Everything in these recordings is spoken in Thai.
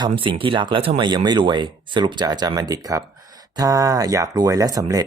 ทำสิ่งที่รักแล้วทำไมยังไม่รวย สรุปจากอาจารย์บัณฑิตครับ ถ้าอยากรวยและสำเร็จ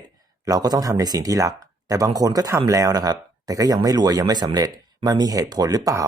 เราก็ต้องทำในสิ่งที่รัก แต่บางคนก็ทำแล้วนะครับ แต่ก็ยังไม่รวยยังไม่สำเร็จ มันมีเหตุผลหรือเปล่า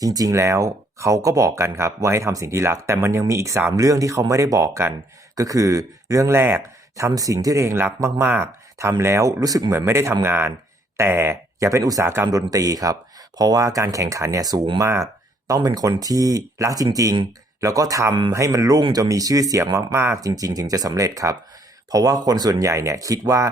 จริง ๆ แล้วเขาก็บอกกันครับว่าให้ทำสิ่งที่รัก แต่มันยังมีอีก 3 เรื่องที่เขาไม่ได้บอกกัน ก็คือเรื่องแรกทำสิ่งที่ตัวเองรักมาก ๆทำแล้วรู้สึกเหมือนไม่ได้ทำงาน แต่อย่าเป็นอุตสาหกรรมดนตรีครับ เพราะว่าการแข่งขันเนี่ยสูงมาก ต้องเป็นคนที่รักจริง ๆ แล้วก็ทำให้มันรุ่งจนมีชื่อเสียงมากๆ จริง ๆ ถึงจะสำเร็จครับ เพราะว่าคนส่วนใหญ่เนี่ยคิดว่า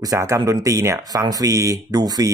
อุตสาหกรรมดนตรีเนี่ยฟังฟรีดูฟรี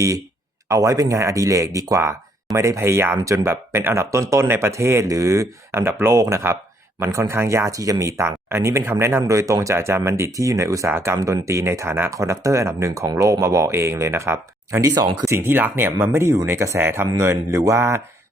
เอาไว้เป็นงานอดิเรกดีกว่า ไม่ได้พยายามจนแบบเป็นอันดับต้นๆในประเทศหรืออันดับโลกนะครับ มันค่อนข้างยากที่จะมีตังค์อันนี้เป็นคำแนะนำโดยตรงจากอาจารย์บัณฑิตที่อยู่ในอุตสาหกรรมดนตรีในฐานะคอนดักเตอร์อันดับหนึ่งของโลกมาบอกเองเลยนะครับอันที่สองคือสิ่งที่รักเนี่ยมันไม่ได้อยู่ในกระแสทำเงิน หรือว่า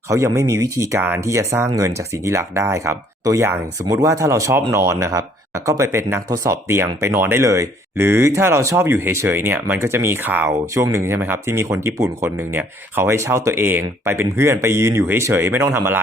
เขายังไม่มีวิธีการที่จะสร้างเงินจากสิ่งที่รักได้ครับ ตัวอย่างสมมุติว่าถ้าเราชอบนอนนะครับ ก็ไปเป็นนักทดสอบเตียงไปนอนได้เลย หรือถ้าเราชอบอยู่เฉยๆเนี่ยมันก็จะมีข่าวช่วงหนึ่งใช่ไหมครับที่มีคนญี่ปุ่นคนหนึ่งเนี่ยเขาให้เช่าตัวเองไปเป็นเพื่อนไปยืนอยู่เฉยๆไม่ต้องทำอะไร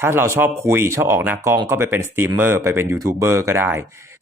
ถ้าเราชอบคุยชอบออกหน้ากล้องก็ไปเป็นสตรีมเมอร์ไปเป็นยูทูบเบอร์ก็ได้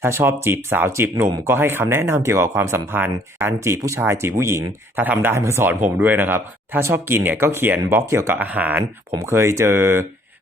ถ้าชอบจีบสาวจีบหนุ่ม ก็ให้คำแนะนำเกี่ยวกับความสัมพันธ์ การจีบผู้ชายจีบผู้หญิง ถ้าทำได้มาสอนผมด้วยนะครับ ถ้าชอบกินเนี่ยก็เขียนบล็อกเกี่ยวกับอาหาร ผมเคยเจอ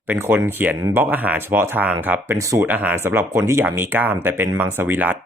เป็นคนเขียนบล็อกอาหารเฉพาะทางครับ เป็นสูตรอาหารสำหรับคนที่อยากมีกล้าม แต่เป็นมังสวิรัต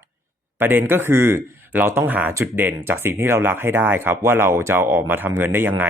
ประเด็นก็คือเราต้องหาจุดเด่นจากสิ่งที่เรารักให้ได้ครับ ว่าเราจะอออกมาทำเงินได้ยังไง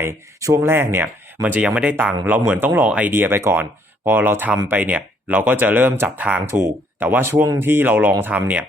ช่วงแรกเนี่ย มันจะยังไม่ได้ตังค์เราเหมือนต้องลองไอเดียไปก่อน พอเราทำไปเนี่ยเราก็จะเริ่มจับทางถูก แต่ว่าช่วงที่เราลองทำเนี่ย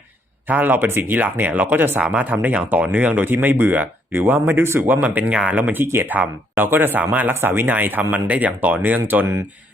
ถ้าเราเป็นสิ่งที่รักเนี่ยเราก็จะสามารถทำได้อย่างต่อเนื่องโดยที่ไม่เบื่อ หรือว่าไม่รู้สึกว่ามันเป็นงานแล้วมันขี้เกียจทำเราก็จะสามารถรักษาวินัยทำมันได้อย่างต่อเนื่องจน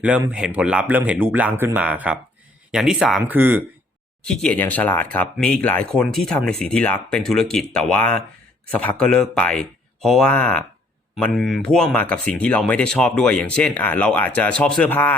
เริ่มเห็นผลลัพธ์เริ่มเห็นรูปร่างขึ้นมาครับ อย่างที่ 3 คือขี้เกียจอย่างฉลาดครับ มีอีกหลายคนที่ทำในสิ่งที่รักเป็นธุรกิจ แต่ว่าสักพักก็เลิกไป เพราะว่ามันพ่วงมากับสิ่งที่เราไม่ได้ชอบด้วยอย่างเช่นอะเราอาจจะชอบเสื้อผ้า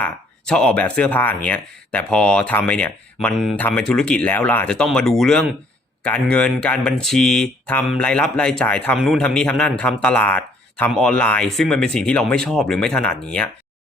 ชอบออกแบบเสื้อผ้าอย่างเงี้ย แต่พอทำไปเนี่ย มันทำเป็นธุรกิจแล้วเราอาจจะต้องมาดูเรื่องการเงินการบัญชีทำรายรับรายจ่ายทำนู่นทำนี่ทำนั่นทำตลาดทำออนไลน์ ซึ่งมันเป็นสิ่งที่เราไม่ชอบหรือไม่ถนัดนี้ย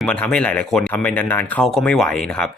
มันทำให้หลาย ๆ คนทำไปนาน ๆ เข้าก็ไม่ไหวนะครับ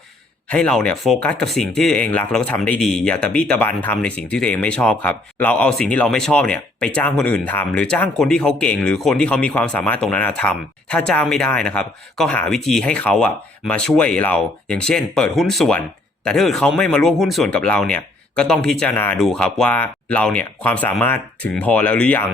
ให้เราเนี่ยโฟกัสกับสิ่งที่ตัวเองรักแล้วก็ทำได้ดี อย่าตะบี้ตะบันทำในสิ่งที่ตัวเองไม่ชอบครับ เราเอาสิ่งที่เราไม่ชอบเนี่ยไปจ้างคนอื่นทำหรือจ้างคนที่เขาเก่ง หรือคนที่เขามีความสามารถตรงนั้นทำถ้าจ้างไม่ได้นะครับ ก็หาวิธีให้เขาอะมาช่วยเรา อย่างเช่น เปิดหุ้นส่วน แต่ถ้าเกิดเขาไม่มาร่วมหุ้นส่วนกับเราเนี่ยก็ต้องพิจารณาดูครับว่าเราเนี่ยความสามารถถึงพอแล้วหรือยัง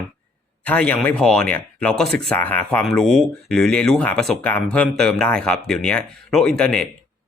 ถ้ายังไม่พอเนี่ยเราก็ศึกษาหาความรู้ หรือเรียนรู้หาประสบการณ์เพิ่มเติมได้ครับ เดี๋ยวนี้โลกอินเทอร์เน็ต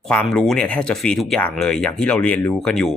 ความรู้เนี่ยแทบจะฟรีทุกอย่างเลย อย่างที่เราเรียนรู้กันอยู่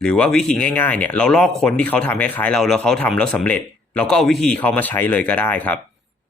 หรือว่าวิธีง่ายๆเนี่ยเราลอกคนที่เขาทำคล้ายๆเราแล้วเขาทำแล้วสำเร็จ เราก็เอาวิธีเขามาใช้เลยก็ได้ครับ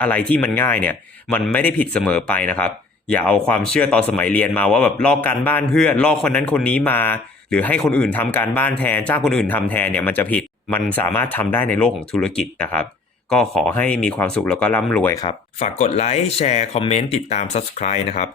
อะไรที่มันง่ายเนี่ย มันไม่ได้ผิดเสมอไปนะครับ อย่าเอาความเชื่อตอนสมัยเรียนมาว่าแบบลอกการบ้านเพื่อนลอกคนนั้นคนนี้มา หรือให้คนอื่นทำการบ้านแทนจ้างคนอื่นทำแทนเนี่ยมันจะผิดมันสามารถทำได้ในโลกของธุรกิจนะครับก็ขอให้มีความสุขแล้วก็ร่ำรวยครับ ฝากกดไลค์ แชร์ คอมเมนต์ ติดตาม Subscribe นะครับ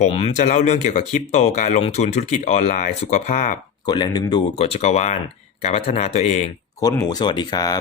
ผมจะเล่าเรื่องเกี่ยวกับคริปโตการลงทุนธุรกิจออนไลน์ สุขภาพกดแรงดึงดูดกดจักรวาลการพัฒนาตัวเอง โค้ดหมูสวัสดีครับ